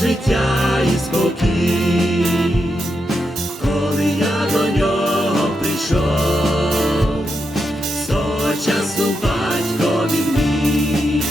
життя і спокій, коли я до нього прийшов, того часу батько він мій,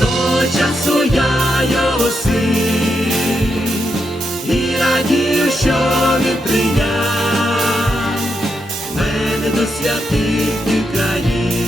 того часу я його син, і радію, що він прийняв мене до святих ти країн,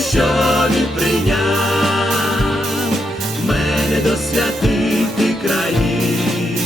що він прийняв мене до святих ти країн,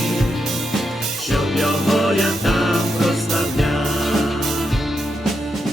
щоб його я там прославляв.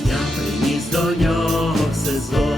Я приніс до нього все зло,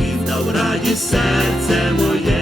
віддав радість серце моє,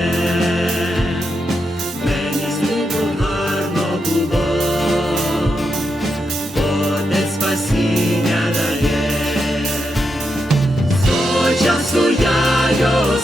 часу я його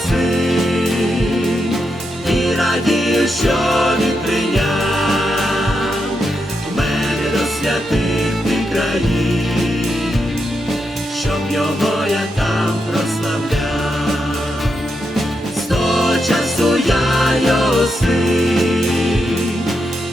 і радію, що він прийняв мене до святих ти країн, щоб його я там прославляв. З того часу я його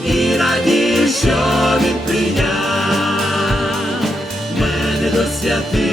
і радію, що він прийняв мене до святих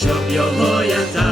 щоб його я там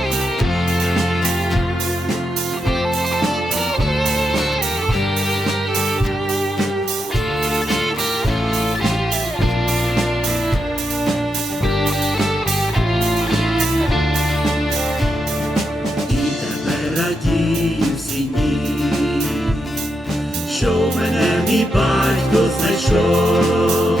мій батько знайшов,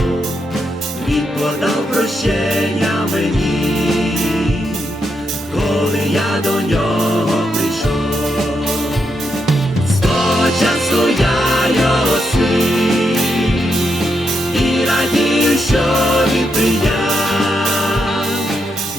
він подав прощення мені, коли я до нього прийшов. З того часу я його син, і радію, що він прийняв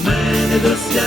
мене до святих